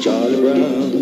Charlie Brown.